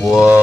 Whoa.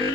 That's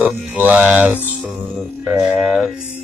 a blast from the past.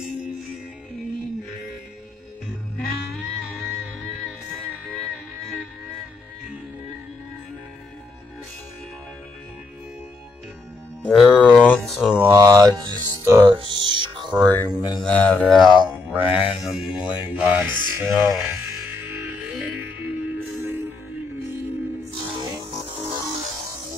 Every once in a just start screaming that out randomly myself.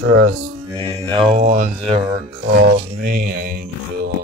Trust me, no one's ever called me Angel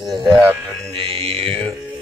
it happen to you?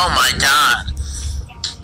Oh my god.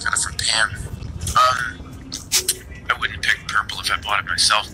Got it from Pam. Um, I wouldn't pick purple if I bought it myself.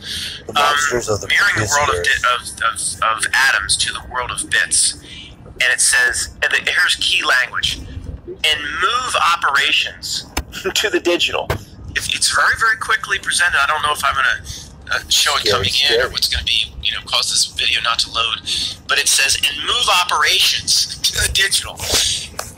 The monsters um, of the mirroring the world of, di- of, of, of atoms to the world of bits. And it says, and the, here's key language, and move operations to the digital. It's very, very quickly presented, I don't know if I'm going to uh, show it coming in or what's going to be, you know, cause this video not to load. But it says, and move operations the digital.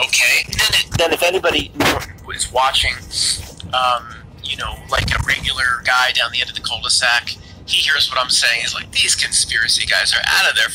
Okay. Then, it, then if anybody is watching, um, you know, like a regular guy down the end of the cul-de-sac, he hears what I'm saying. He's like, "These conspiracy guys are out of their,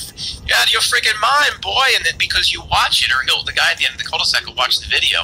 you're out of your freaking mind, boy!" And then because you watch it, or he'll, the guy at the end of the cul-de-sac will watch the video,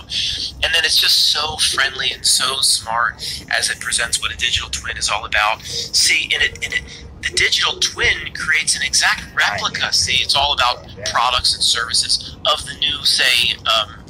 and then it's just so friendly and so smart as it presents what a digital twin is all about. See, in it, in it, the digital twin creates an exact replica. See, it's all about products and services of the new, say, um,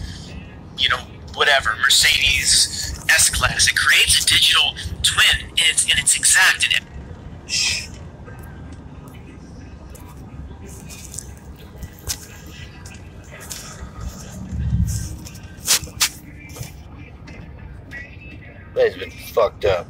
you know, whatever Mercedes S Class. It creates a digital twin, and it's and it's exact. It, That's been fucked up.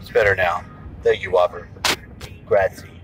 It's better now. Thank you, Whopper. Grazie.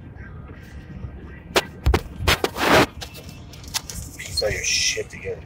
All your shit together.